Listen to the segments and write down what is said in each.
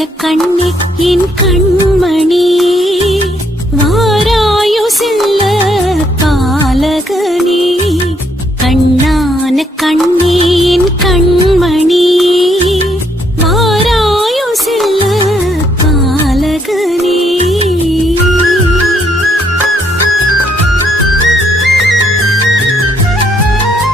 கண்ணே என் கண்மணியே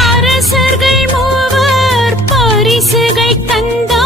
அரசர்கள் மூவர் பரிசுகள் தந்தார்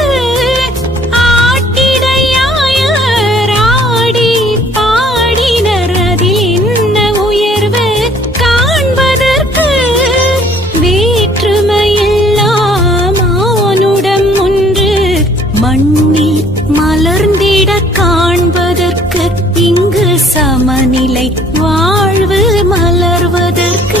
சமநிலை வாழ்வு மலர்வதற்கு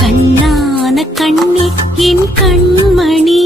கண்ணான கண்ணி என் கண்மணி.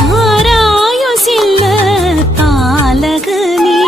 மாறாயோ சில்ல பாலகனே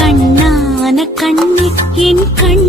கண்ணான கண்ணி என் கண்